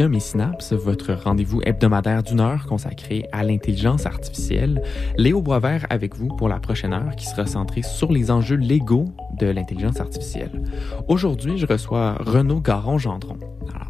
Et Synapse, votre rendez-vous hebdomadaire d'une heure consacré à l'intelligence artificielle. Léo Boisvert avec vous pour la prochaine heure qui sera centrée sur les enjeux légaux de l'intelligence artificielle. Aujourd'hui, je reçois Renaud Garon-Gendron.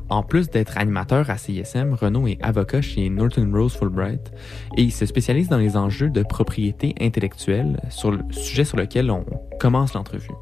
En plus d'être animateur à CISM, Renaud est avocat chez Norton Rose Fulbright et il se spécialise dans les enjeux de propriété intellectuelle, sur le sujet sur lequel on commence l'entrevue.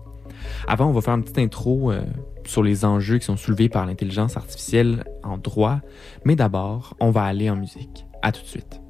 Avant, on va faire une petite intro euh, sur les enjeux qui sont soulevés par l'intelligence artificielle en droit, mais d'abord, on va aller en musique. À tout de suite.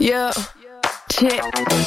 Yo, check.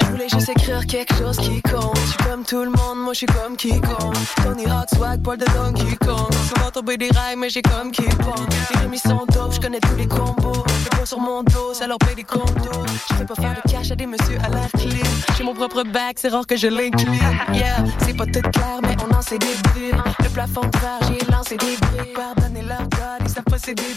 Je voulais juste écrire quelque chose qui compte. Comme tout le monde, moi je suis comme quiconque. Tony Hawk, swag, poil de Donkey Kong. Souvent tomber des rails, mais j'ai comme qui pong. Les remis sont dope, je connais tous les combos. Les bois sur mon dos, ça leur paye des condos. Je fais pas faire de cash à des messieurs à l'air clean. J'ai mon propre bac, c'est rare que je l'inclue. Yeah, c'est pas tout clair, mais on en sait des bulles. Le plafond de verre, j'ai lancé des briques. Pardonnez leur god, ils savent pas des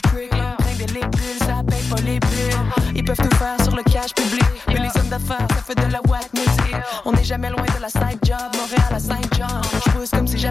prix. Bring des les ça paye pas les bulles. Ils peuvent tout faire sur le cash public. Mais les hommes d'affaires, ça fait de la whack music. On n'est jamais loin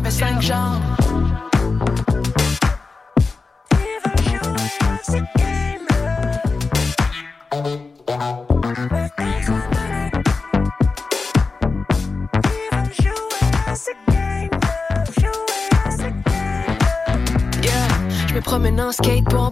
pousse comme si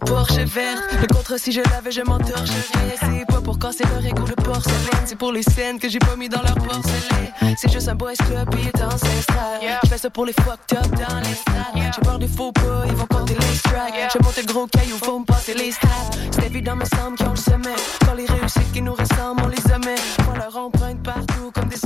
Porsche vert. Le contre si je l'avais, je m'entorcherais. C'est pas pour casser leur égo de porcelaine, c'est pour les scènes que j'ai pas mis dans leur porcelaine. C'est juste un boys club et est ancestral. Je fais ça pour les fucked up dans les stades. J'ai peur des faux pas, ils vont compter les strikes. J'ai monté le gros caillou, faut me passer les stats. C'est évident, me semble qu'ils ont le sommet. Quand les réussites qui nous ressemblent, on les omet. On leur emprunte partout comme des.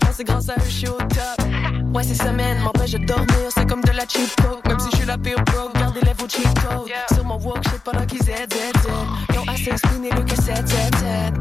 Quand c'est grâce à eux, je suis au top. Ouais, ces semaines m'empêchent de dormir, c'est comme de la cheap coke. Même si je suis la pire broke, garde les cheat code. Sur mon walk, shit pendant qu'ils aident, aident, aident. Ils ont assez spiné le cassette, 7, 7.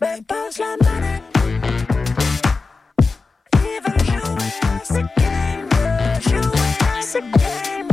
Ben passe la manette. Ils veulent jouer à ce game, jouer à ce game. Ben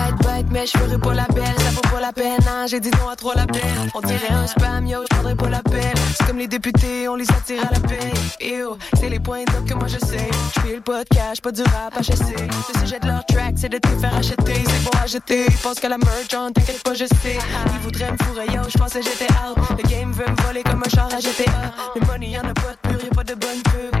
je ferai pas la belle. Ça vaut pas la peine, hein, j'ai dit non à trois labels. On dirait un spam, yo, je prendrai pas la peine. C'est comme les députés, on les attire à la paix. Ew, c'est les points d'op que moi je sais. Je fais le cash, pas du rap HSC. Le sujet de leur track, c'est de te faire acheter. C'est bon à jeter, ils pensent qu'à la merch, on t'inquiète pas, je sais. Ils voudraient me fourrer, yo, je pensais j'étais out. Le game veut me voler comme un char à GTA. Le money, y'en a pas de pur, y'a pas de bonne pub.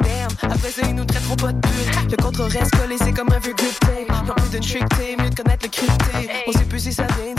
Damn, après ça, ils nous traiteront pas de pute. Le contre reste collé, c'est comme un vieux grip tape. Y'a plus d'une trick tape, si ça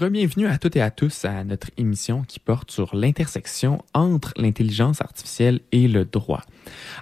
Rebienvenue à toutes et à tous à notre émission qui porte sur l'intersection entre l'intelligence artificielle et le droit.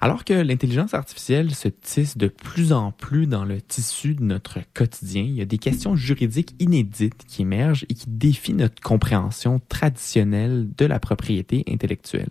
Alors que l'intelligence artificielle se tisse de plus en plus dans le tissu de notre quotidien, il y a des questions juridiques inédites qui émergent et qui défient notre compréhension traditionnelle de la propriété intellectuelle.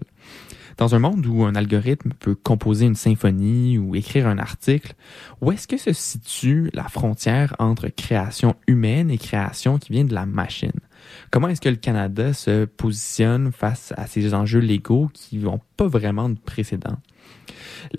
Dans un monde où un algorithme peut composer une symphonie ou écrire un article, où est-ce que se situe la frontière entre création humaine et création qui vient de la machine? Comment est-ce que le Canada se positionne face à ces enjeux légaux qui n'ont pas vraiment de précédent?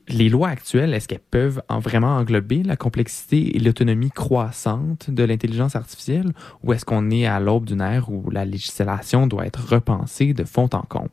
Les lois actuelles, est-ce qu'elles peuvent en vraiment englober la complexité et l'autonomie croissante de l'intelligence artificielle ou est-ce qu'on est à l'aube d'une ère où la législation doit être repensée de fond en comble?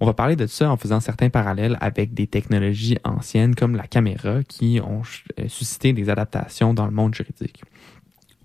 On va parler de ça en faisant certains parallèles avec des technologies anciennes comme la caméra qui ont euh, suscité des adaptations dans le monde juridique.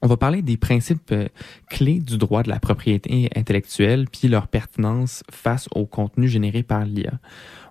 On va parler des principes euh, clés du droit de la propriété intellectuelle puis leur pertinence face au contenu généré par l'IA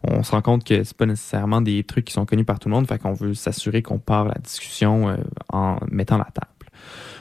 on se rend compte que c'est pas nécessairement des trucs qui sont connus par tout le monde, fait qu'on veut s'assurer qu'on part la discussion euh, en mettant la table.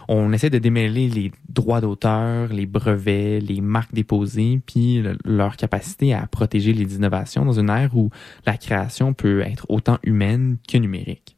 On essaie de démêler les droits d'auteur, les brevets, les marques déposées, puis leur capacité à protéger les innovations dans une ère où la création peut être autant humaine que numérique.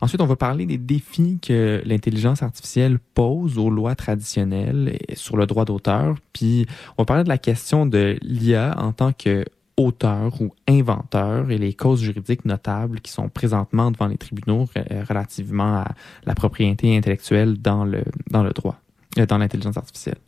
Ensuite, on va parler des défis que l'intelligence artificielle pose aux lois traditionnelles sur le droit d'auteur. Puis, on va parler de la question de l'IA en tant que auteur ou inventeur et les causes juridiques notables qui sont présentement devant les tribunaux euh, relativement à la propriété intellectuelle dans le, dans le droit, euh, dans l'intelligence artificielle.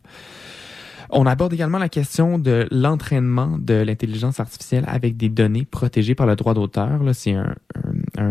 On aborde également la question de l'entraînement de l'intelligence artificielle avec des données protégées par le droit d'auteur. C'est un,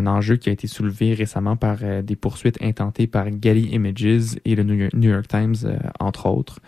enjeu qui a été soulevé récemment par euh, des poursuites intentées par Getty Images et le New York Times, euh, entre autres.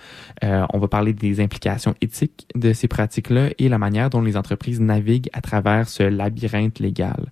Euh, on va parler des implications éthiques de ces pratiques-là et la manière dont les entreprises naviguent à travers ce labyrinthe légal.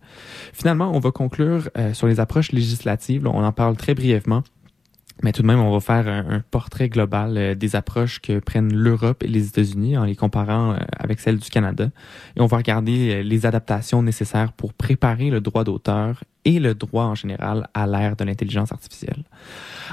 Finalement, on va conclure sur les approches législatives. On en parle très brièvement. Mais tout de même, on va faire un, portrait global euh, des approches que prennent l'Europe et les États-Unis en les comparant euh, avec celles du Canada. Et on va regarder euh, les adaptations nécessaires pour préparer le droit d'auteur et le droit en général à l'ère de l'intelligence artificielle.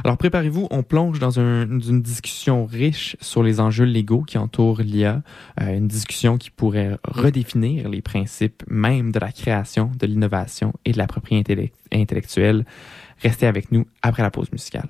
Alors préparez-vous, on plonge dans une discussion riche sur les enjeux légaux qui entourent l'IA, une discussion qui pourrait redéfinir les principes même de la création, de l'innovation et de la propriété intellectuelle. Restez avec nous après la pause musicale.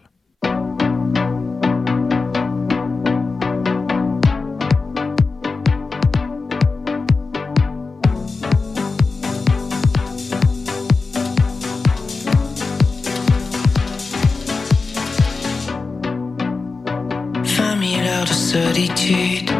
Solitude.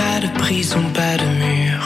Pas de prison, pas de mur.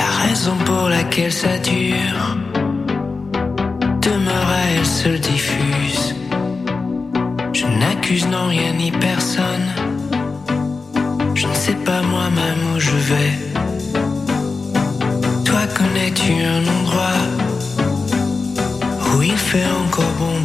La raison pour laquelle ça dure demeure à elle seule diffuse. Je n'accuse non rien ni personne. Je ne sais pas moi-même où je vais. Toi connais-tu un endroit où il fait encore bon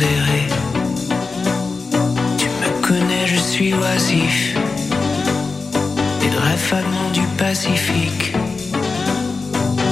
je suis oisif. Et de du Pacifique.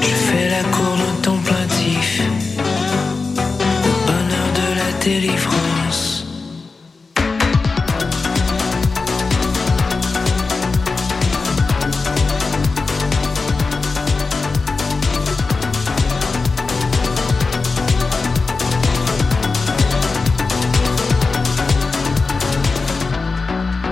Je fais la cour d'un ton plaintif. Au bonheur de la délivrance.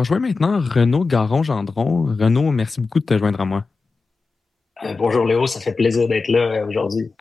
Rejoins maintenant Renaud Garon-Gendron. Renaud, merci beaucoup de te joindre à moi. Euh, bonjour Léo, ça fait plaisir d'être là euh, aujourd'hui.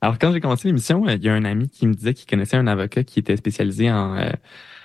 Alors, quand j'ai commencé l'émission, euh, il y a un ami qui me disait qu'il connaissait un avocat qui était spécialisé en, euh,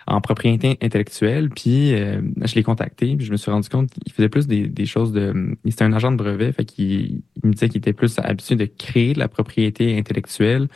en propriété intellectuelle. Puis, euh, je l'ai contacté, puis je me suis rendu compte qu'il faisait plus des, des choses de... C'était un agent de brevet, fait qu'il il me disait qu'il était plus habitué de créer de la propriété intellectuelle.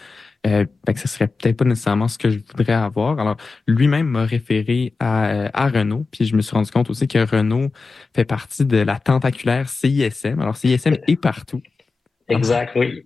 Euh, que ce serait peut-être pas nécessairement ce que je voudrais avoir. Alors, lui-même m'a référé à, à Renault, puis je me suis rendu compte aussi que Renault fait partie de la tentaculaire CISM. Alors, CISM est partout. Exact, oui.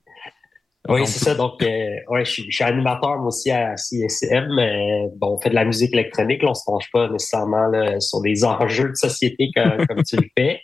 Oui, c'est ça. Donc, euh, ouais, je, suis, je suis animateur moi aussi à CSM. Euh, bon, on fait de la musique électronique. Là, on se penche pas nécessairement là, sur des enjeux de société comme, comme tu le fais.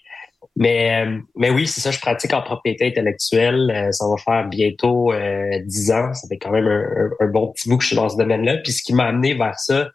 Mais, euh, mais oui, c'est ça. Je pratique en propriété intellectuelle. Euh, ça va faire bientôt euh, 10 ans. Ça fait quand même un, un- bon petit bout que je suis dans ce domaine-là. Puis ce qui m'a amené vers ça,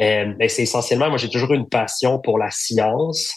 euh, ben, c'est essentiellement, moi, j'ai toujours eu une passion pour la science.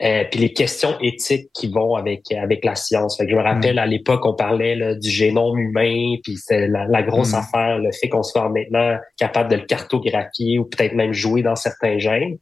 Euh, puis les questions éthiques qui vont avec avec la science. Fait que je me rappelle à l'époque on parlait là, du génome humain, puis c'est la, la grosse Mm. affaire, le fait qu'on soit maintenant capable de le cartographier ou peut-être même jouer dans certains gènes.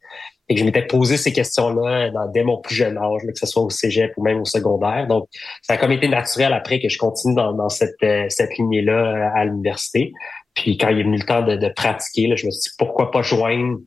Et que je m'étais posé ces questions-là dès mon plus jeune âge, que ce soit au cégep ou même au secondaire. Donc, ça a comme été naturel après que je continue dans, dans cette, euh, cette lignée-là euh, à l'université. Puis quand il est venu le temps de, de pratiquer, là, je me suis dit pourquoi pas joindre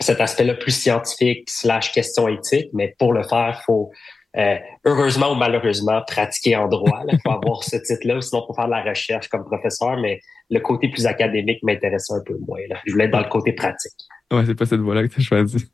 cet aspect-là plus scientifique slash question éthique, mais pour le faire, faut euh, heureusement ou malheureusement pratiquer en droit. Il faut avoir ce titre-là, sinon pour faire de la recherche comme professeur, mais le côté plus académique m'intéressait un peu moins. Là. Je voulais être dans le côté pratique. Ouais, c'est pas cette voie-là que tu as choisi.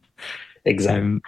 Exact. Euh,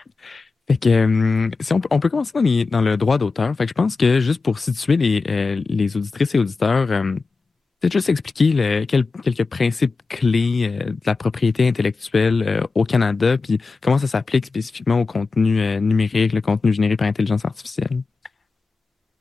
fait que, euh, si on, peut, on peut commencer dans, les- dans le droit d'auteur. Fait que je pense que juste pour situer les, euh, les auditrices et auditeurs, peut-être juste expliquer le- quel- quelques principes clés de la propriété intellectuelle au Canada, puis comment ça s'applique spécifiquement au contenu numérique, le contenu généré par intelligence artificielle.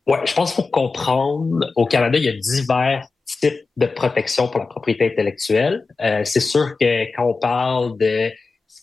Ouais, je pense qu'il faut comprendre, au Canada, il y a divers types de protection pour la propriété intellectuelle. C'est sûr que quand on parle de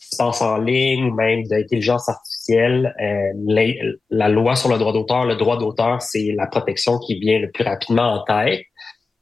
qui se passe en ligne ou même d'intelligence artificielle, euh, la, la loi sur le droit d'auteur, le droit d'auteur, c'est la protection qui vient le plus rapidement en tête.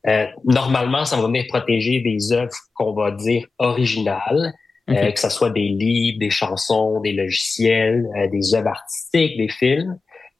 Euh, normalement, ça va venir protéger des œuvres qu'on va dire originales, euh, que ce soit des livres, des chansons, des logiciels, euh, des œuvres artistiques, des films.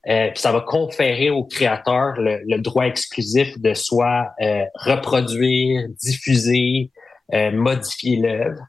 Euh, puis ça va conférer au créateur le, le droit exclusif de soit euh, reproduire, diffuser, euh, modifier l'œuvre.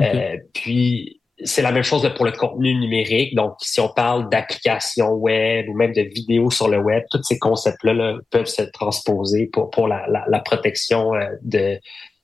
Euh, puis c'est la même chose pour le contenu numérique. Donc, si on parle d'applications web ou même de vidéos sur le web, tous ces concepts-là là, peuvent se transposer pour, pour la, la, la protection euh, de,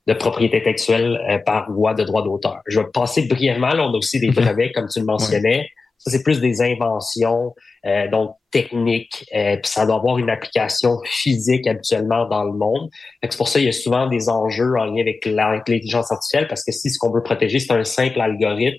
de propriété intellectuelle euh, par voie de droit d'auteur. Je vais passer brièvement. Là, on a aussi des brevets, comme tu le mentionnais. Ça, c'est plus des inventions, euh, donc techniques, euh, puis ça doit avoir une application physique habituellement dans le monde. C'est pour ça qu'il y a souvent des enjeux en lien avec l'intelligence artificielle, parce que si ce qu'on veut protéger, c'est un simple algorithme,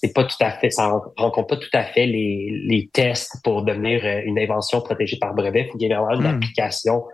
c'est pas tout à fait, ça ren- rencontre pas tout à fait les, les tests pour devenir euh, une invention protégée par brevet. Il faut qu'il y ait vraiment une Hmm. application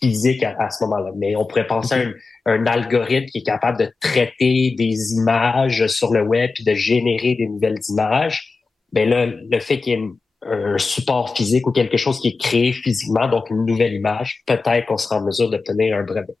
physique à, à ce moment-là. Mais on pourrait penser à un, un algorithme qui est capable de traiter des images sur le web puis de générer des nouvelles images. Ben là, le fait qu'il y ait une- un support physique ou quelque chose qui est créé physiquement, donc une nouvelle image, peut-être qu'on sera en mesure d'obtenir un brevet.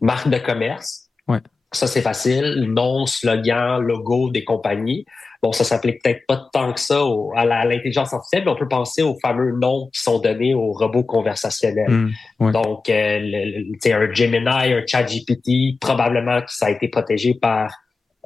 Marque de commerce. Ouais. Ça, c'est facile. Nom, slogan, logo des compagnies. Bon, ça s'applique peut-être pas tant que ça au- à l'intelligence artificielle, mais on peut penser aux fameux noms qui sont donnés aux robots conversationnels. Hmm. Ouais. Donc, euh, le, le- un Gemini, un ChatGPT, probablement que ça a été protégé par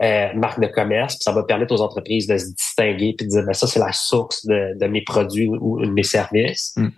euh, marque de commerce, puis ça va permettre aux entreprises de se distinguer puis de dire, ben, ça, c'est la source de, de mes produits ou de mes services. Mm.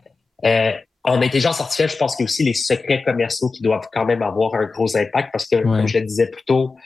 Euh, en intelligence artificielle, je pense qu'il y a aussi les secrets commerciaux qui doivent quand même avoir un gros impact parce que, Ouais. comme je le disais plus tôt,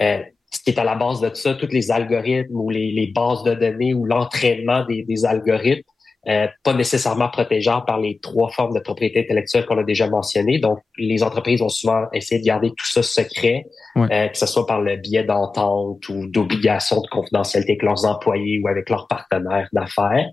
euh, ce qui est à la base de tout ça, tous les algorithmes ou les, les bases de données ou l'entraînement des, des algorithmes, euh, pas nécessairement protégeables par les trois formes de propriété intellectuelle qu'on a déjà mentionnées. Donc, les entreprises vont souvent essayer de garder tout ça secret, Ouais. euh, que ce soit par le biais d'entente ou d'obligations de confidentialité avec leurs employés ou avec leurs partenaires d'affaires.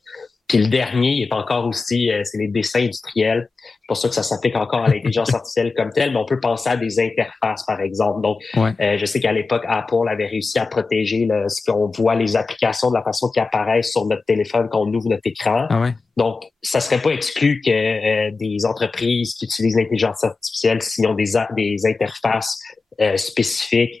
Puis le dernier il est encore aussi, euh, c'est les dessins industriels. C'est pour ça que ça s'applique encore à l'intelligence artificielle comme telle, mais on peut penser à des interfaces, par exemple. Donc, Ouais. euh, je sais qu'à l'époque, Apple avait réussi à protéger ce qu'on voit, les applications de la façon qui apparaissent sur notre téléphone quand on ouvre notre écran. Ah ouais. Donc, ça serait pas exclu que euh, des entreprises qui utilisent l'intelligence artificielle, s'ils ont des, des interfaces euh, spécifiques,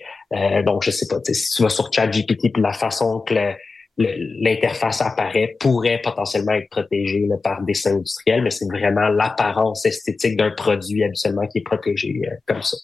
euh, donc je sais pas, si tu vas sur ChatGPT, puis la façon que le- l'interface apparaît pourrait potentiellement être protégée par dessin industriel, mais c'est vraiment l'apparence esthétique d'un produit habituellement qui est protégé euh, comme ça.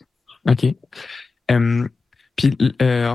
OK. Puis, euh,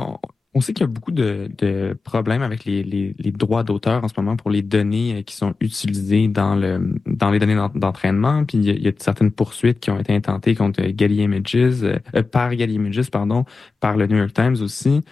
on sait qu'il y a beaucoup de, problèmes avec les, droits d'auteur en ce moment pour les données euh, qui sont utilisées dans, le, dans les données d'en- d'entraînement. Puis, il y, a, certaines poursuites qui ont été intentées contre Images, par Getty Images, pardon, par le New York Times aussi.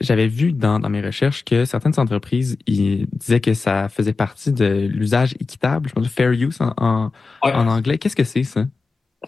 J'avais vu dans, dans mes recherches que certaines entreprises ils disaient que ça faisait partie de l'usage équitable, je pense fair use en, en, Ouais. en anglais. Qu'est-ce que c'est ça?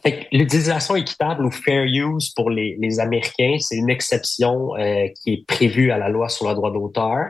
Fait que l'utilisation équitable ou fair use pour les, les Américains, c'est une exception euh, qui est prévue à la loi sur le droit d'auteur.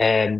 Euh,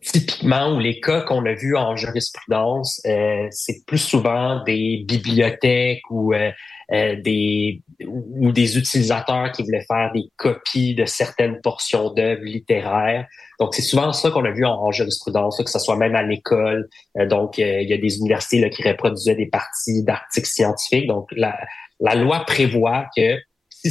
typiquement, ou les cas qu'on a vus en jurisprudence, euh, c'est plus souvent des bibliothèques ou euh, euh, des ou des utilisateurs qui voulaient faire des copies de certaines portions d'œuvres littéraires. Donc, c'est souvent ça qu'on a vu en, en jurisprudence, que ce soit même à l'école. Euh, donc, euh, il y a des universités qui reproduisaient des parties d'articles scientifiques. Donc, la, la loi prévoit que si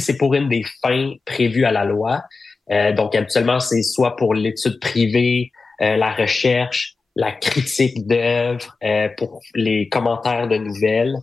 c'est pour une des fins prévues à la loi, euh, donc habituellement, c'est soit pour l'étude privée, la recherche, la critique d'œuvres, euh, pour les commentaires de nouvelles,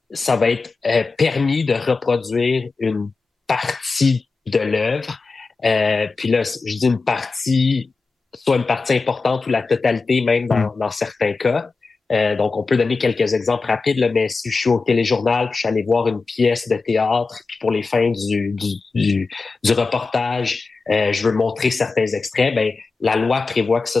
ça va être euh, permis de reproduire une partie de l'œuvre. Euh, puis là, je dis une partie, soit une partie importante ou la totalité, même dans, dans certains cas. Euh, donc, on peut donner quelques exemples rapides, là, mais si je suis au téléjournal, puis je suis allé voir une pièce de théâtre, puis pour les fins du, du, du, du reportage, euh, je veux montrer certains extraits, ben la loi prévoit que ça,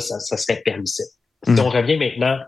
ça, ça serait permissible. Si on revient maintenant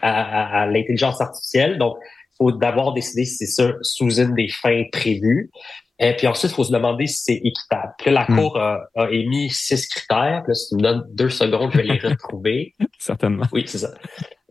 à, à, à l'intelligence artificielle, donc il faut d'abord décider si c'est ça sous une des fins prévues. Et puis ensuite, il faut se demander si c'est équitable. Puis là, la Mm. Cour a, a émis six critères. Puis là, si tu me donnes deux secondes, je vais les retrouver. Certainement. Oui, c'est ça.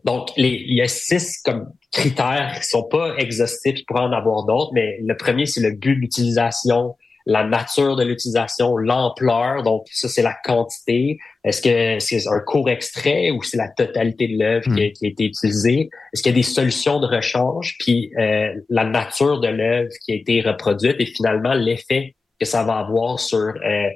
Donc, les, il y a six comme critères qui sont pas exhaustifs, il pourrait en avoir d'autres, mais le premier, c'est le but de l'utilisation, la nature de l'utilisation, l'ampleur. Donc, ça, c'est la quantité. Est-ce que c'est un court extrait ou c'est la totalité de l'œuvre qui, a- qui a été utilisée? Est-ce qu'il y a des solutions de rechange? Puis, euh, la nature de l'œuvre qui a été reproduite et finalement, l'effet que ça va avoir sur euh,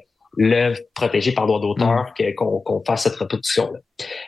l'œuvre protégée par droit d'auteur que- qu'on fasse cette reproduction-là.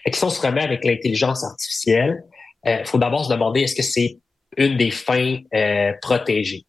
Que si on se remet avec l'intelligence artificielle, il faut d'abord se demander est-ce que c'est une des fins euh, protégées?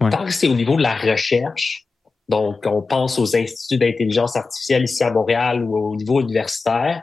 Ouais. Tant que c'est au niveau de la recherche, donc on pense aux instituts d'intelligence artificielle ici à Montréal ou au niveau universitaire,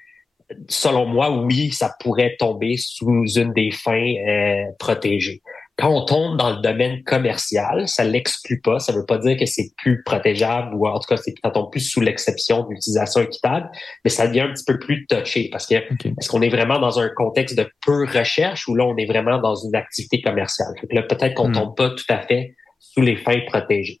selon moi, oui, ça pourrait tomber sous une des fins euh, protégées. Quand on tombe dans le domaine commercial, ça l'exclut pas. Ça veut pas dire que c'est plus protégeable ou en tout cas, c'est ça tombe plus sous l'exception de l'utilisation équitable, mais ça devient un petit peu plus touché parce que est-ce qu'on est vraiment dans un contexte de peu recherche ou là, on est vraiment dans une activité commerciale? Que là, peut-être qu'on Hmm. tombe pas tout à fait sous les fins protégées.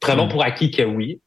Prenons Hmm. pour acquis que oui,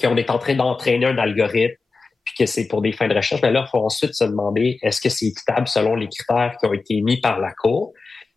qu'on est en train d'entraîner un algorithme puis que c'est pour des fins de recherche. Mais là, il faut ensuite se demander est-ce que c'est équitable selon les critères qui ont été émis par la Cour?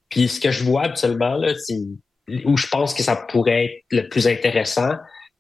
Puis ce que je vois habituellement, là, c'est où je pense que ça pourrait être le plus intéressant,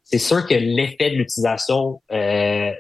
c'est sûr que l'effet de l'utilisation euh,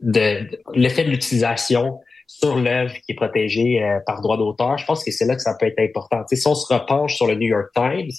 de, l'effet de l'utilisation sur l'œuvre qui est protégée euh, par droit d'auteur, je pense que c'est là que ça peut être important. Si on se repenche sur le New York Times,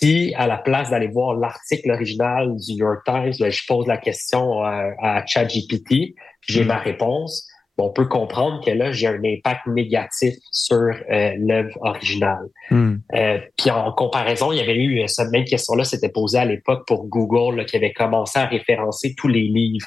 si à la place d'aller voir l'article original du New York Times, là, je pose la question à, à ChatGPT, j'ai Mm. ma réponse, bon, on peut comprendre que là, j'ai un impact négatif sur euh, l'œuvre originale. Hmm. Euh, puis en comparaison, il y avait eu euh, cette même question-là, s'était posée à l'époque pour Google, là, qui avait commencé à référencer tous les livres.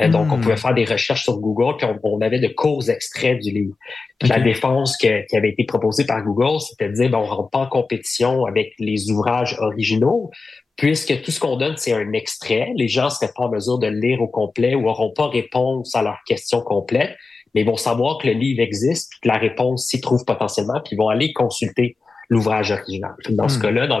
Euh, Donc, on Hmm. pouvait faire des recherches sur Google, puis on, on avait de courts extraits du livre. Puis la défense que- qui avait été proposée par Google, c'était de dire, ben, on ne rentre pas en compétition avec les ouvrages originaux, puisque tout ce qu'on donne, c'est un extrait. Les gens ne seraient pas en mesure de le lire au complet ou n'auront pas réponse à leurs questions complètes, mais ils vont savoir que le livre existe, puis que la réponse s'y trouve potentiellement, puis ils vont aller consulter l'ouvrage original. Puis Dans ce Hmm. cas-là, dans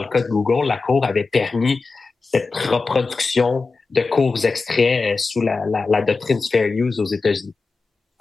le cas de Google, la Cour avait permis cette reproduction de courts extraits euh, sous la, la, la doctrine du fair use aux États-Unis.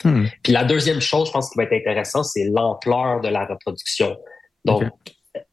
Hmm. Puis la deuxième chose, je pense, qui va être intéressant, c'est l'ampleur de la reproduction. Donc,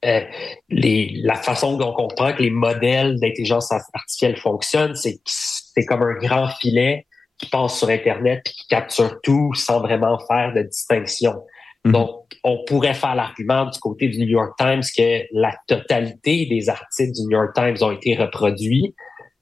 euh, les, la façon dont on comprend que les modèles d'intelligence artificielle fonctionnent, c'est que c'est comme un grand filet qui passe sur Internet puis qui capture tout sans vraiment faire de distinction. Mhm. Donc, on pourrait faire l'argument du côté du New York Times que la totalité des articles du New York Times ont été reproduits,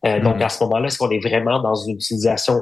Euh, Donc, Mhm. à ce moment-là, est-ce qu'on est vraiment dans une utilisation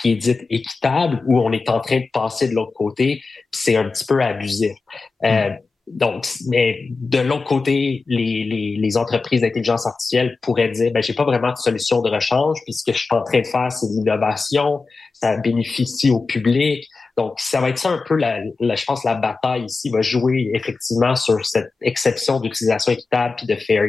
qui est dite équitable ou on est en train de passer de l'autre côté, puis c'est un petit peu abusif? Euh, donc, mais de l'autre côté, les, les, les entreprises d'intelligence artificielle pourraient dire, ben, j'ai pas vraiment de solution de rechange, puis ce que je suis en train de faire, c'est l'innovation, ça bénéficie au public. Donc, ça va être ça un peu, la, la- je pense, la bataille ici va jouer effectivement sur cette exception d'utilisation équitable puis de fair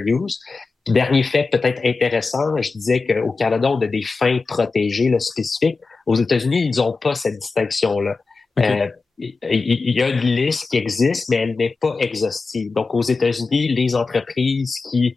use. Dernier fait peut-être intéressant, je disais qu'au Canada, on a des fins protégées là, spécifiques. Aux États-Unis, ils n'ont pas cette distinction-là. Euh, il y a une liste qui existe, mais elle n'est pas exhaustive. Donc, aux États-Unis, les entreprises qui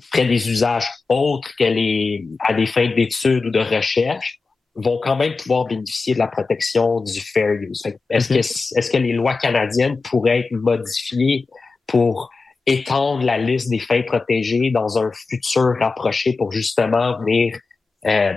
feraient des usages autres que les à des fins d'études ou de recherche vont quand même pouvoir bénéficier de la protection du fair use. Est-ce que est-ce que les lois canadiennes pourraient être modifiées pour étendre la liste des fins protégées dans un futur rapproché pour justement venir euh,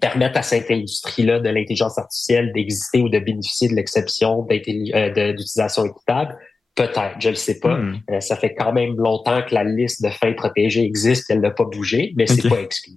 permettre à cette industrie-là de l'intelligence artificielle d'exister ou de bénéficier de l'exception euh, d'utilisation équitable? Peut-être, je le sais pas. Hmm. Euh, ça fait quand même longtemps que la liste de fins protégées existe, elle n'a pas bougé, mais c'est Ok. pas exclu.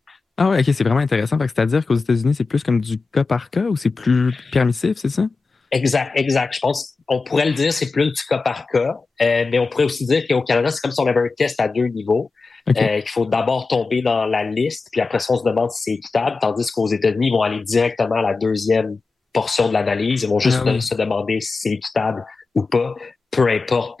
Ah ouais, ok, c'est vraiment intéressant. C'est-à-dire qu'aux États-Unis, c'est plus comme du cas par cas ou c'est plus permissif, c'est ça? Exact, exact. Je pense on pourrait le dire, c'est plus du cas par cas, euh, mais on pourrait aussi dire qu'au Canada, c'est comme si on avait un test à deux niveaux. Euh, qu'il faut d'abord tomber dans la liste, puis après ça, on se demande si c'est équitable, tandis qu'aux États-Unis, ils vont aller directement à la deuxième portion de l'analyse. Ils vont juste Ah oui. se demander si c'est équitable ou pas, peu importe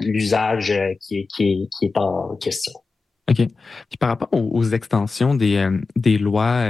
l'usage euh, qui est, qui, est, qui est en question. OK. Puis par rapport aux, aux extensions des, euh, des lois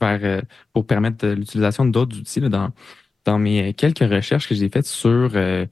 vers, pour permettre l'utilisation d'autres outils, là, dans, dans mes quelques recherches que j'ai faites sur euh,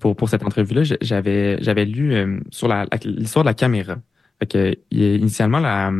pour, pour cette entrevue-là, j'avais j'avais lu euh, sur l'histoire de la caméra. Fait que, initialement, la,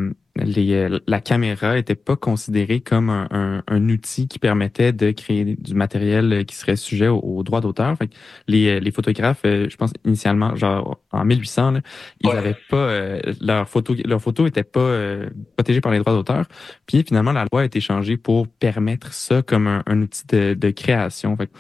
les, euh, la caméra était pas considérée comme un, un, un outil qui permettait de créer du matériel euh, qui serait sujet aux, droits d'auteur. Fait que les, euh, les photographes, je pense initialement, genre en 1800, là, ils Ouais. avaient pas euh, leur photo, leur photo était pas euh, protégée par les droits d'auteur. Puis finalement, la loi a été changée pour permettre ça comme un, un outil de, de création. Fait que,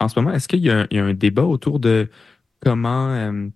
en ce moment, est-ce qu'il y, a un- il y a un débat autour de comment euh,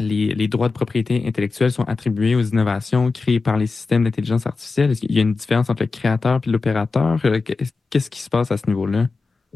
les, les droits de propriété intellectuelle sont attribués aux innovations créées par les systèmes d'intelligence artificielle? Est-ce qu'il y a une différence entre le créateur et l'opérateur? Euh, qu'est- Qu'est-ce qui se passe à ce niveau-là?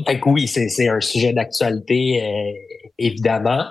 Fait que oui, c'est un sujet d'actualité, euh, évidemment.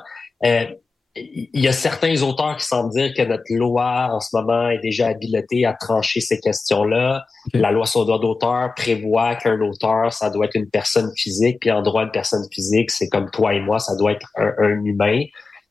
Euh, Il y a certains auteurs qui semblent dire que notre loi en ce moment est déjà habilitée à trancher ces questions-là. La loi sur le droit d'auteur prévoit qu'un auteur, ça doit être une personne physique, puis en droit de personne physique, c'est comme toi et moi, ça doit être un, un humain.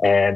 Euh,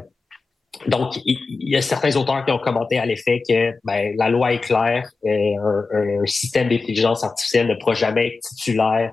donc, il y a certains auteurs qui ont commenté à l'effet que ben, la loi est claire, euh, un, un système d'intelligence artificielle ne pourra jamais être titulaire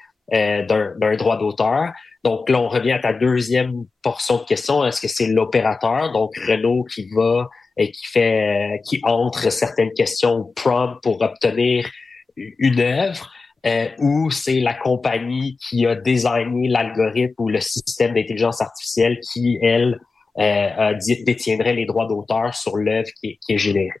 euh, d'un droit d'auteur. Donc là, on revient à ta deuxième portion de question. Est-ce que c'est l'opérateur, donc Renault, qui va et qui fait, euh, qui entre certaines questions prompt pour obtenir une œuvre, euh, ou c'est la compagnie qui a designé l'algorithme ou le système d'intelligence artificielle qui, elle, euh, euh, détiendrait les droits d'auteur sur l'œuvre qui, est- qui est générée.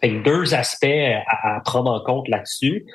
Fait que deux aspects à, à prendre en compte là-dessus.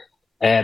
Euh,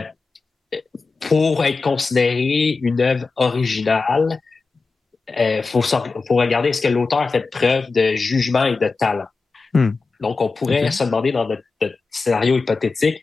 pour être considéré une œuvre originale, il faut, sor- faut regarder est-ce que l'auteur a fait preuve de jugement et de talent. Hmm. Donc, on pourrait se demander dans notre, notre scénario hypothétique,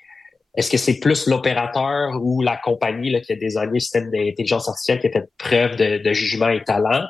est-ce que c'est plus l'opérateur ou la compagnie là, qui a désigné le système d'intelligence artificielle qui a fait preuve de, de jugement et talent?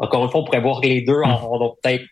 Encore une fois, on pourrait voir que les deux ont peut-être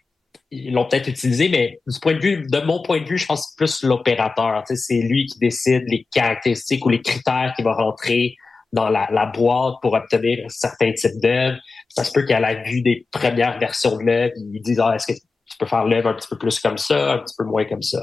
ils l'ont peut-être utilisé, mais du point de vue, de mon point de vue, je pense que c'est plus l'opérateur. C'est lui qui décide les caractéristiques ou les critères qui vont rentrer dans la, la boîte pour obtenir certains types d'œuvres. Ça se peut qu'à la vue des premières versions de l'œuvre, ils disent ah, est-ce que tu peux faire l'œuvre un petit peu plus comme ça, un petit peu moins comme ça?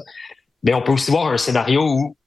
Mais on peut aussi voir un scénario où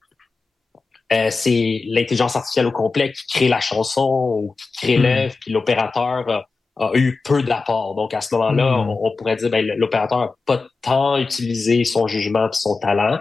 euh, c'est l'intelligence artificielle au complet qui crée la chanson ou qui crée Hmm. l'œuvre, puis l'opérateur a, eu peu d'apport. Donc à ce moment-là, Hmm. on, on pourrait dire ben, l'opérateur n'a pas tant utilisé son jugement et son talent.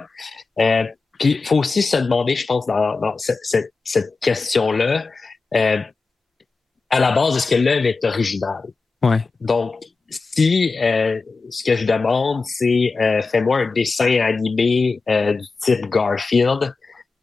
Euh, puis il faut aussi se demander, je pense, dans, dans cette, cette, cette question-là, euh, à la base, est-ce que l'œuvre est originale? Ouais. Donc, si euh, ce que je demande, c'est euh, fais-moi un dessin animé euh, du type Garfield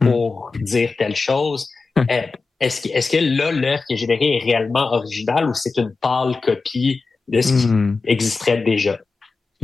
pour dire telle chose, Hmm. euh, est-ce que, est-ce que là, l'œuvre qui est générée est réellement originale ou c'est une pâle copie de ce qui Hmm. existerait déjà?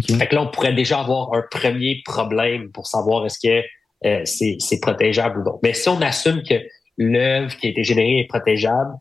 Fait que là, on pourrait déjà avoir un premier problème pour savoir est-ce que euh, c'est c'est protégeable ou non. Mais si on assume que l'œuvre qui a été générée est protégeable,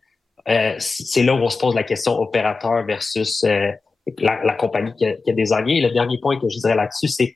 euh, c'est là où on se pose la question opérateur versus euh, la, la, compagnie qui a, qui a désigné. Et le dernier point que je dirais là-dessus, c'est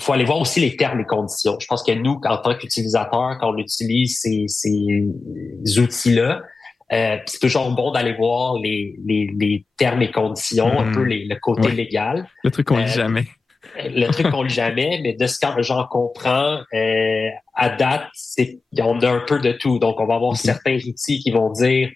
euh, faut aller voir aussi les termes et conditions. Je pense que nous, en tant qu'utilisateurs, quand on utilise ces, ces outils-là, euh, c'est toujours bon d'aller voir les, les, les, termes et conditions, un Mhm. peu les, le côté Ouais. légal. Le truc qu'on Euh, lit jamais. Le truc qu'on lit jamais, mais de ce que j'en comprends, euh, à date, c'est on a un peu de tout. Donc, on va avoir Ok. certains outils qui vont dire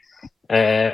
euh,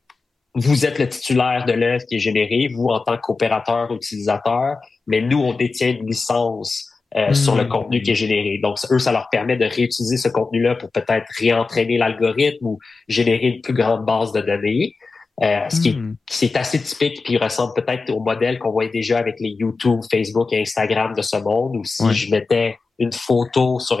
vous êtes le titulaire de l'œuvre qui est générée, vous en tant qu'opérateur, utilisateur, mais nous, on détient une licence euh, Hmm. sur le contenu qui est généré. Donc, eux, ça leur permet de réutiliser ce contenu-là pour peut-être réentraîner l'algorithme ou générer une plus grande base de données. Euh, ce qui est Hmm. c'est assez typique puis ressemble peut-être au modèle qu'on voyait déjà avec les YouTube, Facebook et Instagram de ce monde où si Ouais. je mettais une photo sur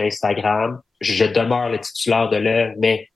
Instagram, je demeure le titulaire de l'œuvre, mais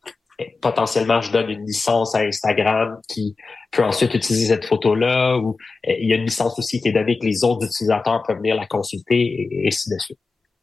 potentiellement je donne une licence à Instagram qui peut ensuite utiliser cette photo-là ou eh, il y a une licence aussi qui est donnée que les autres utilisateurs peuvent venir la consulter et, et ainsi de suite.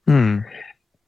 Hmm.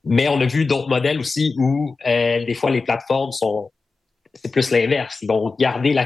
Mais on a vu d'autres modèles aussi où euh, des fois les plateformes sont c'est plus l'inverse. Ils vont garder la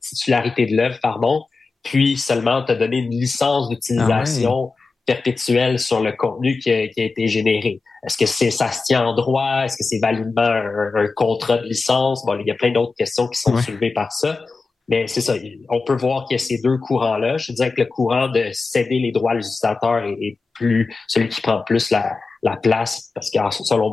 titularité de l'œuvre, pardon, puis seulement te donner une licence d'utilisation perpétuelle sur le contenu qui a, qui a été généré. Est-ce que c'est ça se tient en droit? Est-ce que c'est validement un, un contrat de licence? Bon, il y a plein d'autres questions qui sont Ouais. soulevées par ça. Mais c'est ça, on peut voir qu'il y a ces deux courants-là. Je dirais que le courant de céder les droits à l'utilisateur est, est plus celui qui prend plus la, la place parce que selon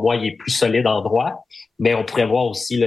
moi, il est plus solide en droit. Mais on pourrait voir aussi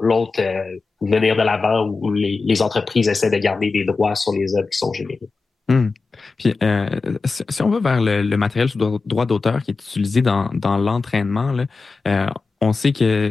l'autre euh, venir de l'avant où les, les entreprises essaient de garder des droits sur les œuvres qui sont générées. Hmm. Puis, euh, si, on va vers le, matériel sous droit, d'auteur qui est utilisé dans, dans l'entraînement, euh, on sait que,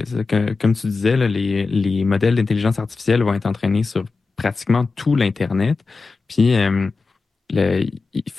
comme tu disais, les, les modèles d'intelligence artificielle vont être entraînés sur pratiquement tout l'Internet. Puis, euh,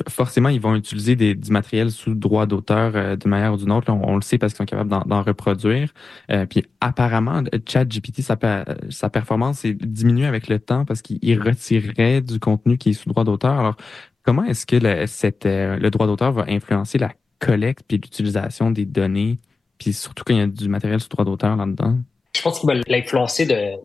forcément, ils vont utiliser des, du matériel sous droit d'auteur euh, d'une manière ou d'une autre. On, le sait parce qu'ils sont capables d'en, reproduire. Euh, puis apparemment, ChatGPT, sa, per- sa performance est diminuée avec le temps parce qu'il il retirerait du contenu qui est sous droit d'auteur. Alors, comment est-ce que euh, le droit d'auteur va influencer la collecte puis l'utilisation des données, puis surtout quand il y a du matériel sous droit d'auteur là-dedans? Je pense qu'il va l'influencer de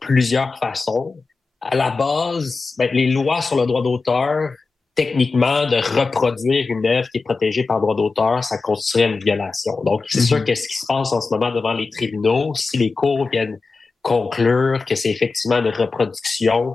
plusieurs façons. À la base, ben, les lois sur le droit d'auteur, techniquement, de reproduire une œuvre qui est protégée par droit d'auteur, ça constituerait une violation. Donc, c'est Mhm. sûr que ce qui se passe en ce moment devant les tribunaux, si les cours viennent conclure que c'est effectivement une reproduction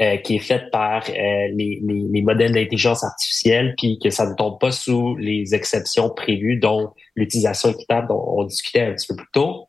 euh, qui est faite par euh, les, les, les modèles d'intelligence artificielle, puis que ça ne tombe pas sous les exceptions prévues, dont l'utilisation équitable dont on discutait un petit peu plus tôt.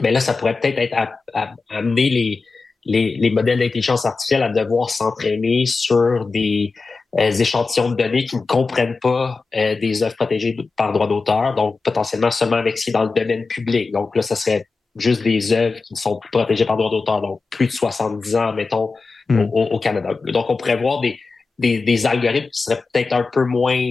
Mais là, ça pourrait peut-être être à, à- amener les, les, les modèles d'intelligence artificielle à devoir s'entraîner sur des échantillons de données qui ne comprennent pas euh, des œuvres protégées par droit d'auteur, donc potentiellement seulement avec ce qui est dans le domaine public. Donc là, ça serait juste des œuvres qui ne sont plus protégées par droit d'auteur, donc plus de 70 ans, mettons, Mm. au, au- Canada. Donc, on pourrait voir des, des, des algorithmes qui seraient peut-être un peu moins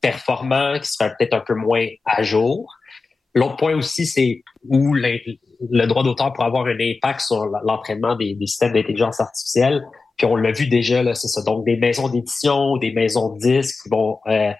performants, qui seraient peut-être un peu moins à jour. L'autre point aussi, c'est où le droit d'auteur pourrait avoir un impact sur l'entraînement des, des systèmes d'intelligence artificielle. Puis on l'a vu déjà, là, c'est ça. Donc, des maisons d'édition, des maisons de disques qui vont euh,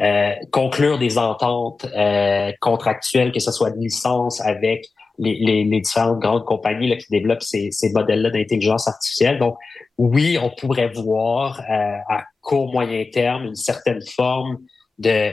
euh, conclure des ententes euh, contractuelles, que ce soit de licence avec les, les, les différentes grandes compagnies là, qui développent ces, ces modèles-là d'intelligence artificielle. Donc, oui, on pourrait voir euh, à court moyen terme une certaine forme de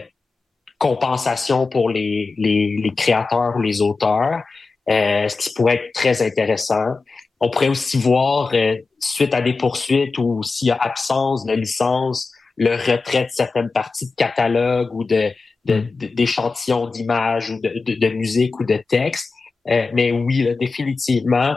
compensation pour les, les, les créateurs ou les auteurs, euh, ce qui pourrait être très intéressant. On pourrait aussi voir, euh, suite à des poursuites ou s'il y a absence de licence, le retrait de certaines parties de catalogue ou de de- de- d'échantillons d'images ou de, de, de musique ou de texte. Euh, mais oui, là, définitivement,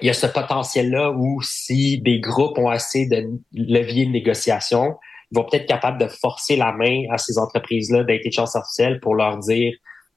il y a ce potentiel-là où si des groupes ont assez de leviers de négociation, ils vont peut-être être capables de forcer la main à ces entreprises-là d'intelligence artificielle pour leur dire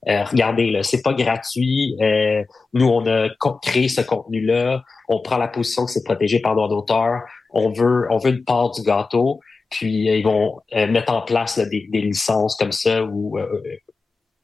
euh, regardez, c'est pas gratuit. euh, nous, on a créé ce contenu-là. On prend la position que c'est protégé par droit d'auteur. On veut, on veut une part du gâteau. Puis euh, ils vont mettre en place des, licences comme ça où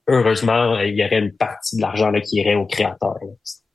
heureusement il y aurait une partie de l'argent qui irait aux créateurs.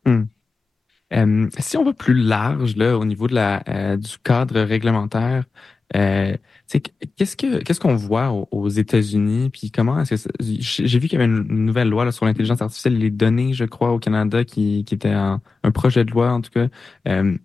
Euh, si on va plus large là, au niveau de la, du cadre réglementaire, Euh, qu'est-ce que qu'est-ce qu'on voit aux, États-Unis, puis comment est-ce que j'ai vu qu'il y avait une nouvelle loi là, sur l'intelligence artificielle les données, je crois, au Canada, qui, qui était un, un projet de loi en tout cas. Euh,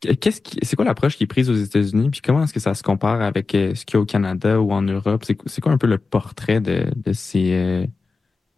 qu'est-ce qui, c'est quoi l'approche qui est prise aux États-Unis, puis comment est-ce que ça se compare avec euh, ce qu'il y a au Canada ou en Europe? C'est c'est quoi un peu le portrait de de ces euh,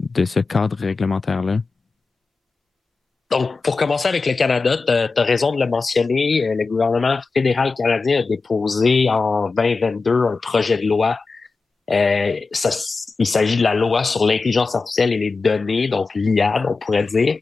de ce cadre réglementaire là Donc, pour commencer avec le Canada, tu as, raison de le mentionner. euh, Le gouvernement fédéral canadien a déposé en 2022 un projet de loi. Euh, ça, il s'agit de la loi sur l'intelligence artificielle et les données, donc l'IAD, on pourrait dire.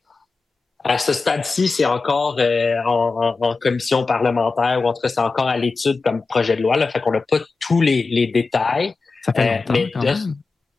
À ce stade-ci, c'est encore euh, en, en- en commission parlementaire ou en tout cas, c'est encore à l'étude comme projet de loi. Là, fait qu'on n'a pas tous les, les détails. Ça fait Euh, longtemps mais quand de- même.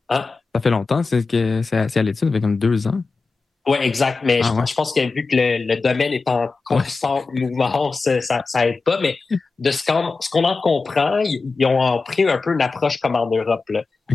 Hein? Ça fait longtemps, c'est à, c'est à l'étude, ça fait comme deux ans. Oui, exact. Mais Ah je, ouais? je pense que vu que le, le domaine est en constante mouvance, ça, ça aide pas. Mais de ce qu'on ce qu'on en comprend, ils, ils ont pris un peu une approche comme en Europe.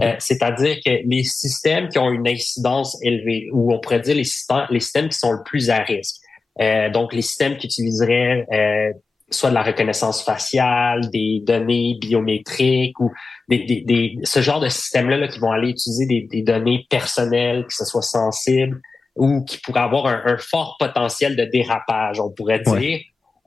Euh, C'est-à-dire que les systèmes qui ont une incidence élevée, ou on pourrait dire les systèmes, les systèmes qui sont le plus à risque. Euh, donc, les systèmes qui utiliseraient euh, soit de la reconnaissance faciale, des données biométriques ou des, des, des- ce genre de systèmes-là là, qui vont aller utiliser des, des données personnelles, que ce soit sensibles, ou qui pourraient avoir un, un fort potentiel de dérapage, on pourrait dire, Ouais.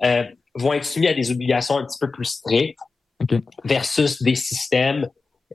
euh, vont être soumis à des obligations un petit peu plus strictes versus des systèmes.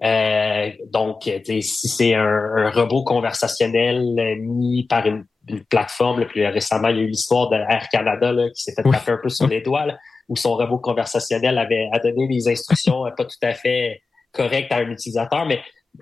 euh, donc, si c'est un, un robot conversationnel euh, mis par une, une plateforme, là, puis récemment, il y a eu l'histoire de Air Canada là, qui s'est fait taper un peu sur les doigts, là, où son robot conversationnel avait donné des instructions pas tout à fait correctes à un utilisateur, mais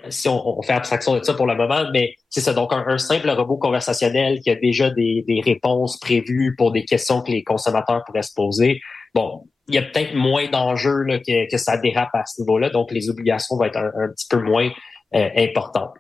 si on, on fait abstraction de ça pour le moment, mais c'est ça. Donc, un, un simple robot conversationnel qui a déjà des, des réponses prévues pour des questions que les consommateurs pourraient se poser. Bon, il y a peut-être moins d'enjeux que, que ça dérape à ce niveau-là, donc les obligations vont être un, un petit peu moins euh, importantes.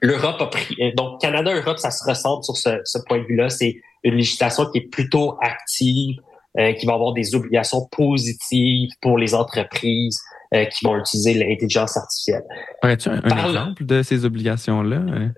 L'Europe a pris, euh, donc Canada-Europe, ça se ressemble sur ce, ce point de vue-là. C'est une législation qui est plutôt active, euh, qui va avoir des obligations positives pour les entreprises euh, qui vont utiliser l'intelligence artificielle. Aurais-tu un, exemple de ces obligations-là? euh,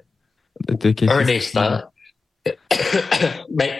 de- de quelque Un instant. ben,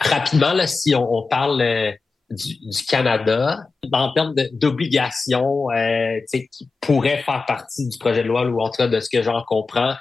rapidement, là, si on, on parle euh, du, du Canada, en termes d'obligations euh, qui pourraient faire partie du projet de loi, ou en tout cas de ce que j'en comprends,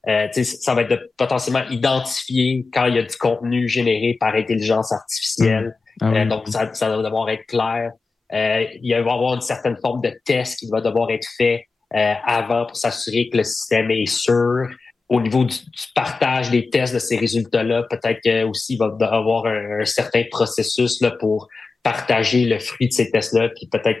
euh, ça va être de potentiellement identifier quand il y a du contenu généré par intelligence artificielle. Ah oui. Euh, donc, ça, ça va devoir être clair. Euh, il va y avoir une certaine forme de test qui va devoir être fait euh, avant pour s'assurer que le système est sûr. Au niveau du, du partage des tests de ces résultats-là, peut-être que aussi il va y avoir un, un certain processus là, pour partager le fruit de ces tests-là, puis peut-être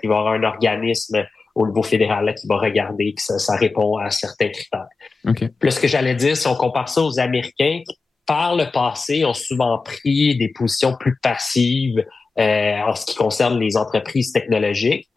qu'il va y avoir un organisme au niveau fédéral là, qui va regarder que ça, ça répond à certains critères. OK. Puis là, ce que j'allais dire, si on compare ça aux Américains, par le passé, ont souvent pris des positions plus passives en ce qui concerne les entreprises technologiques.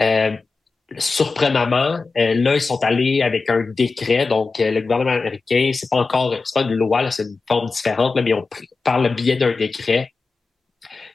Euh, surprenamment, euh, là, ils sont allés avec un décret. Donc, euh, le gouvernement américain, c'est pas encore, c'est pas une loi, là, c'est une forme différente, là, mais par le biais d'un décret,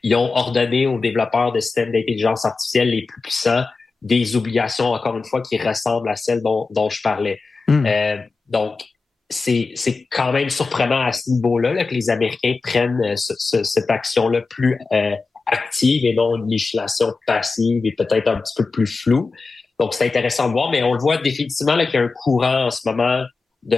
ils ont ordonné aux développeurs de systèmes d'intelligence artificielle les plus puissants des obligations, encore une fois, qui ressemblent à celles dont, dont je parlais. Hmm. Euh, donc, c'est c'est quand même surprenant à ce niveau-là là, que les Américains prennent euh, ce- ce- cette action-là plus euh, active et non une législation passive et peut-être un petit peu plus floue. Donc, c'est intéressant de voir, mais on le voit définitivement qu'il y a un courant en ce moment de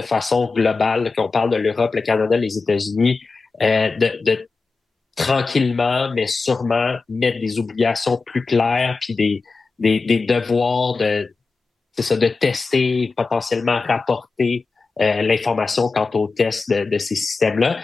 façon globale, qu'on parle de l'Europe, le Canada, les États-Unis, euh, de, de tranquillement, mais sûrement mettre des obligations plus claires, puis des, des, des devoirs de, ça, de tester, potentiellement rapporter euh, l'information quant aux tests de, de ces systèmes-là.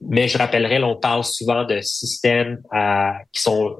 Mais je rappellerai, on parle souvent de systèmes à, qui sont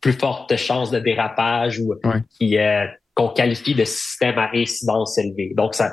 plus fortes chances de dérapage ou Ouais. qui euh, qu'on qualifie de systèmes à incidence élevée. Donc, ça,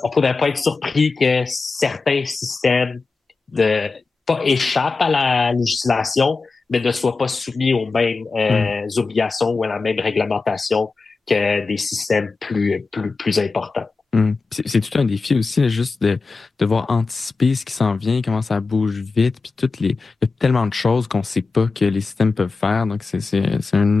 on pourrait pas être surpris que certains systèmes de pas échappent à la législation, mais ne soient pas soumis aux mêmes euh, obligations ou à la même réglementation que des systèmes plus plus plus importants. Hmm. C'est tout un défi aussi, là, juste de devoir anticiper ce qui s'en vient, comment ça bouge vite, puis toutes les, il y a tellement de choses qu'on sait pas que les systèmes peuvent faire. Donc, c'est un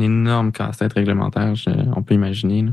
énorme casse-tête réglementaire, je- on peut imaginer.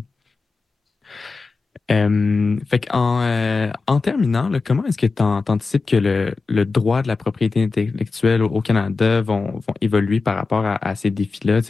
Euh, fait qu'en euh, en terminant, là, comment est-ce que tu anticipes que le, le droit de la propriété intellectuelle au, Canada vont, vont évoluer par rapport à, à ces défis-là?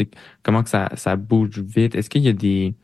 Comment que ça, ça bouge vite? Est-ce qu'il y a des,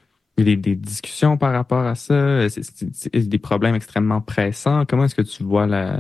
des, des discussions par rapport à ça? C'est, des problèmes extrêmement pressants? Comment est-ce que tu vois la,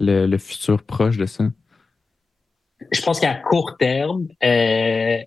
le, le futur proche de ça? Je pense qu'à court terme, euh,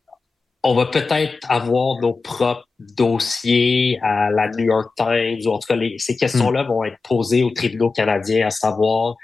on va peut-être avoir nos propres dossiers à la New York Times, ou en tout cas, les- ces questions-là vont être posées aux tribunaux canadiens, à savoir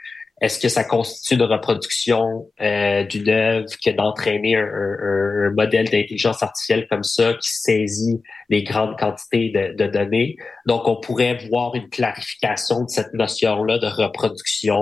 est-ce que ça constitue une reproduction euh, d'une œuvre que d'entraîner un, un- un modèle d'intelligence artificielle comme ça qui saisit des grandes quantités de, de données? Donc, on pourrait voir une clarification de cette notion-là de reproduction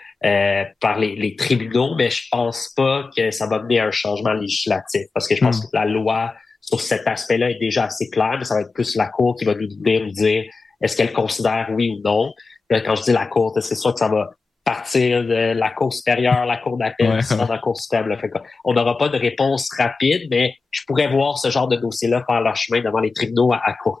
euh, par les, les tribunaux, mais je pense pas que ça va mener à un changement législatif parce que je pense Mm. que la loi sur cet aspect-là est déjà assez claire, mais ça va être plus la Cour qui va nous venir nous dire est-ce qu'elle considère oui ou non. Là, quand je dis la Cour, c'est sûr que ça va partir de la Cour supérieure, la Cour d'appel, Ouais, à la Cour que on n'aura pas de réponse rapide, mais je pourrais voir ce genre de dossier-là faire leur chemin devant les tribunaux à, à court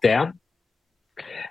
terme.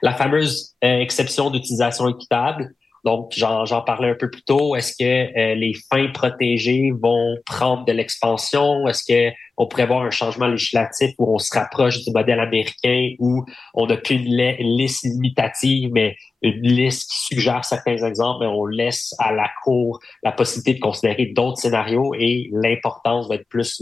La fameuse euh, exception d'utilisation équitable, donc, j'en parlais un peu plus tôt. Est-ce que euh, les fins protégées vont prendre de l'expansion? Est-ce que on pourrait voir un changement législatif où on se rapproche du modèle américain où on n'a plus une liste limitative, mais une liste qui suggère certains exemples, mais on laisse à la Cour la possibilité de considérer d'autres scénarios et l'importance va être plus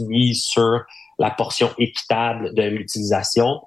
mise sur la portion équitable de l'utilisation?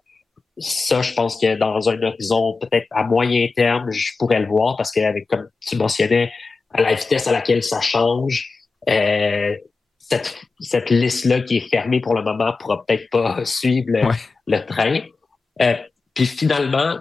Ça, je pense que dans un horizon peut-être à moyen terme, je pourrais le voir parce qu'avec, comme tu mentionnais, à la vitesse à laquelle ça change, euh, cette, cette liste-là qui est fermée pour le moment pourra peut-être pas suivre le, Ouais. le train. Euh, puis finalement,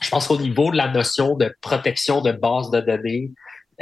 je pense qu'au niveau de la notion de protection de base de données,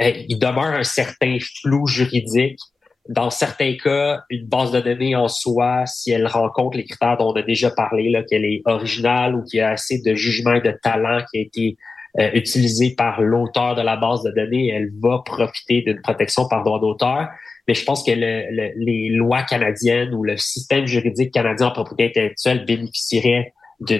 euh, il demeure un certain flou juridique dans certains cas, une base de données en soi, si elle rencontre les critères dont on a déjà parlé, là, qu'elle est originale ou qu'il y a assez de jugement et de talent qui a été euh, utilisé par l'auteur de la base de données, elle va profiter d'une protection par droit d'auteur. Mais je pense que le- le- les lois canadiennes ou le système juridique canadien en propriété intellectuelle bénéficierait de,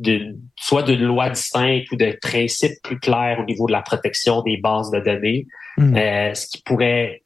de- soit d'une loi distincte ou de principes plus clairs au niveau de la protection des bases de données, Hmm. euh, ce qui pourrait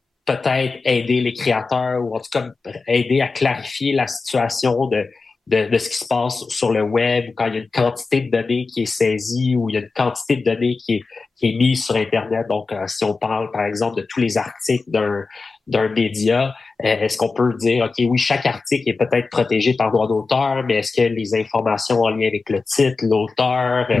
peut-être aider les créateurs ou en tout cas aider à clarifier la situation de, de, de ce qui se passe sur le web ou quand il y a une quantité de données qui est saisie ou il y a une quantité de données qui est, qui est mise sur Internet. Donc, euh, si on parle, par exemple, de tous les articles d'un d'un média, euh, est-ce qu'on peut dire, OK, oui, chaque article est peut-être protégé par droit d'auteur, mais est-ce que les informations en lien avec le titre, l'auteur, euh,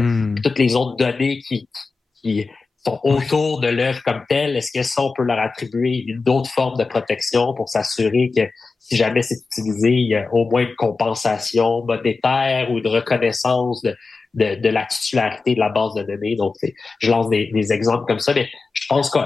Hmm. toutes les autres données qui, qui sont autour de l'œuvre comme telle, est-ce que ça, on peut leur attribuer une autre forme de protection pour s'assurer que si jamais c'est utilisé, il y a au moins une compensation monétaire ou de reconnaissance de, de, de la titularité de la base de données? Donc, je lance des, des exemples comme ça, mais je pense que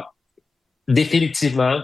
définitivement,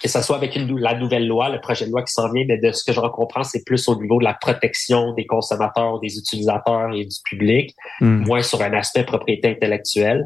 que ce soit avec une, la nouvelle loi, le projet de loi qui s'en vient, mais de ce que je comprends, c'est plus au niveau de la protection des consommateurs, des utilisateurs et du public Hmm. moins sur un aspect propriété intellectuelle.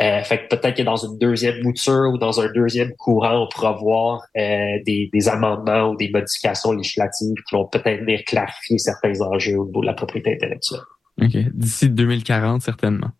Euh, fait que peut-être que dans une deuxième mouture ou dans un deuxième courant, on pourra voir euh, des, des amendements ou des modifications législatives qui vont peut-être venir clarifier certains enjeux au niveau de la propriété intellectuelle. OK. D'ici 2040, certainement.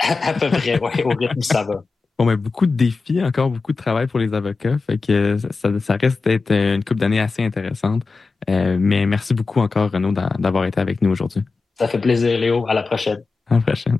à peu près, ouais, au rythme où ça va. Bon, ben, beaucoup de défis, encore beaucoup de travail pour les avocats. Fait que ça, ça- reste d'être une couple d'années assez intéressante. Euh, mais merci beaucoup encore, Renaud, d'a- d'avoir été avec nous aujourd'hui. Ça fait plaisir, Léo. À la prochaine. À la prochaine.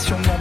Dévisage, il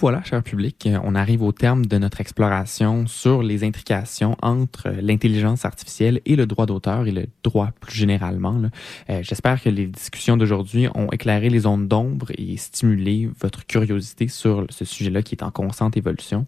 voilà, cher public, on arrive au terme de notre exploration sur les intrications entre l'intelligence artificielle et le droit d'auteur et le droit plus généralement. Euh, J'espère que les discussions d'aujourd'hui ont éclairé les zones d'ombre et stimulé votre curiosité sur ce sujet-là qui est en constante évolution.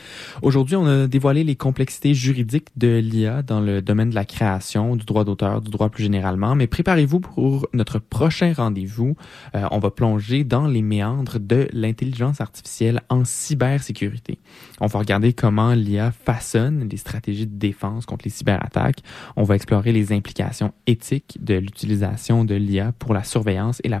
Aujourd'hui, on a dévoilé les complexités juridiques de l'IA dans le domaine de la création, du droit d'auteur, du droit plus généralement, mais préparez-vous pour notre prochain rendez-vous. Euh, on va plonger dans les méandres de l'intelligence artificielle en cybersécurité. On va regarder comment l'IA façonne les stratégies de défense contre les cyberattaques. On va explorer les implications éthiques de l'utilisation de l'IA pour la surveillance et la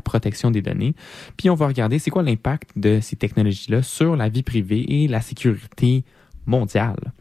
protection des données. Puis on va regarder c'est quoi l'impact de ces technologies-là sur la vie privée et la sécurité mondiale.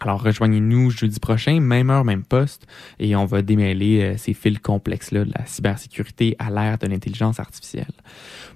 Alors rejoignez-nous jeudi prochain, même heure, même poste, et on va démêler euh, ces fils complexes-là de la cybersécurité à l'ère de l'intelligence artificielle.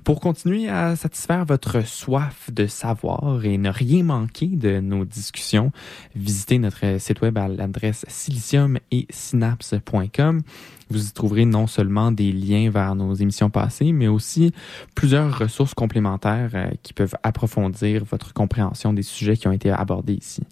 Pour continuer à satisfaire votre soif de savoir et ne rien manquer de nos discussions, visitez notre site web à l'adresse silicium et synapse.com. Vous y trouverez non seulement des liens vers nos émissions passées, mais aussi plusieurs ressources complémentaires euh, qui peuvent approfondir votre compréhension des sujets qui ont été abordés ici.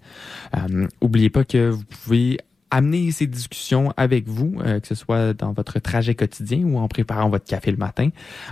Euh, oubliez pas que vous pouvez amener ces discussions avec vous, euh, que ce soit dans votre trajet quotidien ou en préparant votre café le matin,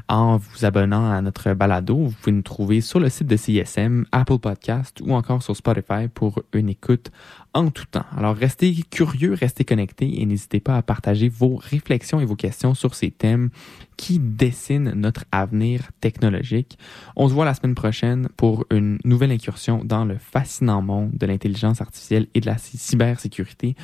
en vous abonnant à notre balado. Vous pouvez nous trouver sur le site de CISM, Apple Podcast ou encore sur Spotify pour une écoute en tout temps. Alors restez curieux, restez connectés et n'hésitez pas à partager vos réflexions et vos questions sur ces thèmes qui dessinent notre avenir technologique. On se voit la semaine prochaine pour une nouvelle incursion dans le fascinant monde de l'intelligence artificielle et de la cybersécurité.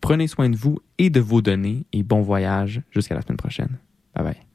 Prenez soin de vous et de vos données et bon voyage jusqu'à la semaine prochaine. Bye bye.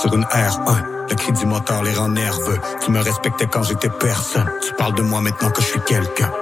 Sur une R1. Le cri du moteur les rend nerveux. Tu me respectais quand j'étais personne. Tu parles de moi maintenant que je suis quelqu'un.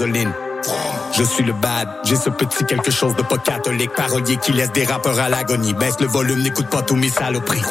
Je suis le bad, j'ai ce petit quelque chose de pas catholique, parolier qui laisse des rappeurs à l'agonie. Baisse le volume, n'écoute pas tous mes saloperies.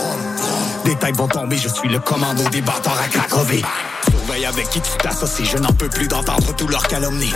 Des têtes vont tomber, je suis le commando des bâtards à Cracovie. Surveille avec qui tu t'associes, je n'en peux plus d'entendre tous leurs calomnies.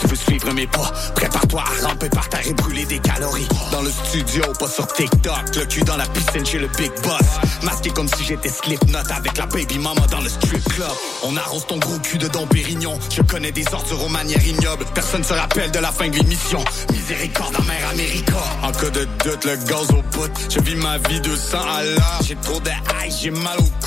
Tu veux suivre mes pas, prépare-toi à ramper par terre et brûler des calories. Dans le studio, pas sur TikTok, le cul dans la piscine chez le big boss. Masqué comme si j'étais Slipknot avec la baby mama dans le strip club. On arrose ton gros cul de Pérignon. Je connais des ordures aux manières ignobles. Personne se rappelle de la fin de l'émission. Miséricorde mer America. En cas de doute, le gaz au bout. Je vis ma vie de sang à l'heure. J'ai trop de haï, j'ai mal au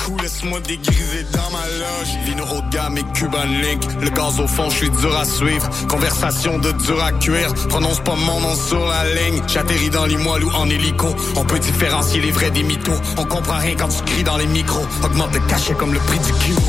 cou. Laisse-moi dégriser dans ma loge. Vino haut de gamme et Cuban Link. Le gaz au fond, je suis dur à suivre. Conversation de dur à cuire. Prononce pas mon nom sur la ligne. J'atterris dans l'imoile ou en hélico. On peut différencier les vrais des mythos. On comprend rien quand tu cries dans les micros. Augmente le cachet comme le prix du kilo.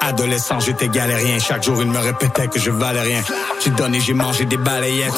Adolescent, j'étais galérien. Chaque jour, il me répétait que je valais rien. J'ai donné, j'ai mangé des balayettes.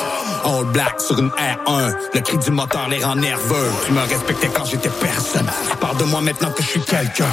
All black sur une R1. Le cri du moteur les rend nerveux. Tu me respectais quand j'étais personne. Parle de moi maintenant que je suis quelqu'un.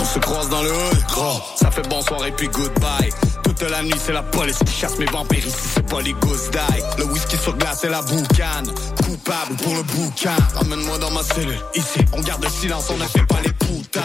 On se croise dans le hood, gros. Ça fait bonsoir et puis goodbye. Toute la nuit, c'est la police qui chasse mes vampires ici, c'est pas les gosses d'ail. Le whisky sur glace et la boucane. Coupable pour le bouquin. Emmène-moi dans ma cellule. Ici, on garde le silence, on ne fait pas les putains.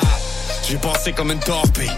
J'ai pensé comme une torpille.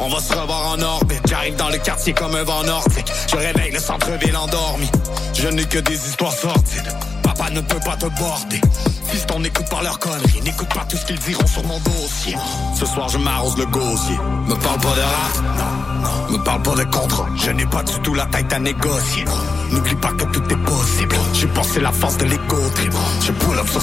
On va se revoir en orbite. J'arrive dans le quartier comme un vent nordique. Je réveille le centre-ville endormi. Je n'ai que des histoires sordides. Papa ne peut pas te border. Fils, on n'écoute pas leurs conneries. N'écoute pas tout ce qu'ils diront sur mon dossier. Ce soir, je m'arrose le gosier. Me parle pas de rap, non, non. Me parle pas de contrat. Je n'ai pas du tout la tête à négocier. N'oublie pas que tout est possible. J'ai pensé la force de l'ego trip. Je pull up sur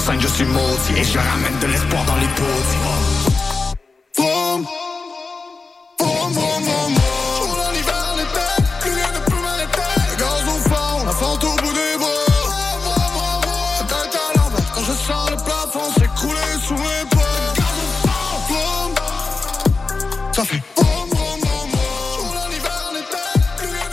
scène, je suis maudit. Et je ramène de l'espoir dans les pauses.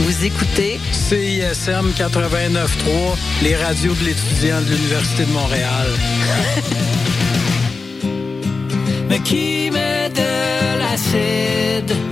Vous écoutez CISM 89.3, les radios de l'étudiant de l'Université de Montréal. Mais qui met de l'acide?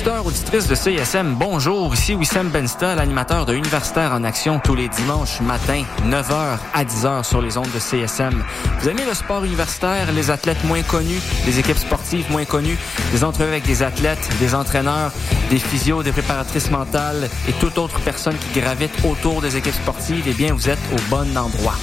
Auditeurs, auditrices de CISM, bonjour. Ici Wissam Bensta, l'animateur de Universitaire en Action tous les dimanches matin, 9h à 10h sur les ondes de CSM. Vous aimez le sport universitaire, les athlètes moins connus, les équipes sportives moins connues, des entrevues avec des athlètes, des entraîneurs, des physios, des préparatrices mentales et toute autre personne qui gravite autour des équipes sportives, eh bien, vous êtes au bon endroit.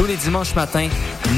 Tous les dimanches matins,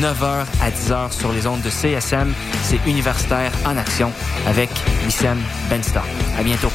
9h à 10h sur les ondes de CSM, c'est Universitaire en Action avec Wissam Bensta. À bientôt.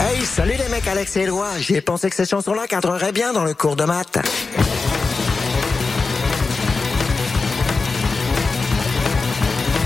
Hey, salut les mecs, Alex et Éloi. J'ai pensé que cette chanson-là cadrerait bien dans le cours de maths.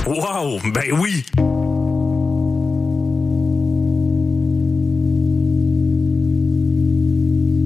Wow, ben oui!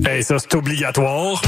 Hey, ça c'est obligatoire.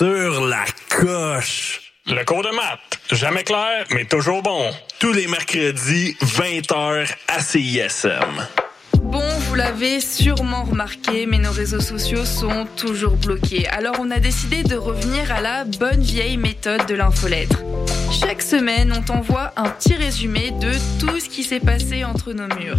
Sur la coche. Le cours de maths, jamais clair, mais toujours bon. Tous les mercredis, 20h à CISM. Bon, vous l'avez sûrement remarqué, mais nos réseaux sociaux sont toujours bloqués. Alors on a décidé de revenir à la bonne vieille méthode de l'infolettre. Chaque semaine, on t'envoie un petit résumé de tout ce qui s'est passé entre nos murs.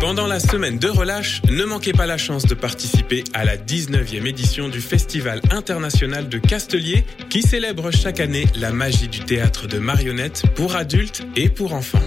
Pendant la semaine de relâche, ne manquez pas la chance de participer à la 19e édition du Festival international de Castelier qui célèbre chaque année la magie du théâtre de marionnettes pour adultes et pour enfants.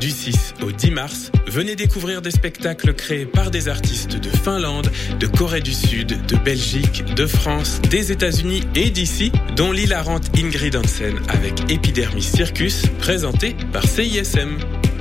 Du 6 au 10 mars, venez découvrir des spectacles créés par des artistes de Finlande, de Corée du Sud, de Belgique, de France, des États-Unis et d'ici, dont l'hilarante Ingrid Hansen avec Epidermis Circus, présenté par CISM.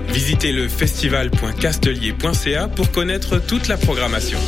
Visitez le festival.castelier.ca pour connaître toute la programmation.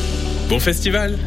Bon festival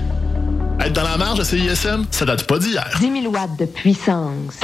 Être dans la marge de CISM, ça date pas d'hier. 10 000 watts de puissance.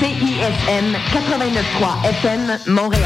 CISM 89.3 FM Montréal.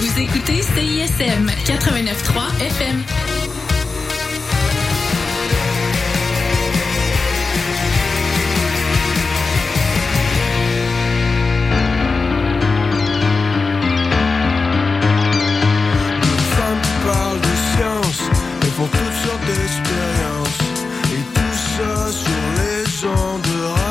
Vous écoutez CISM 89.3 FM.